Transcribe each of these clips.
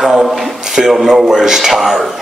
I don't feel no ways tired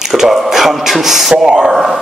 because I've come too far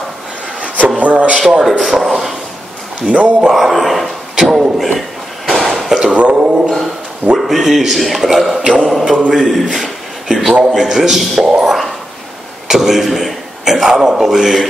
from where I started from. Nobody told me that the road would be easy, but I don't believe he brought me this far to leave me. And I don't believe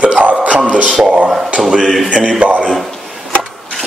that I've come this far to leave anybody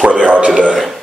where they are today.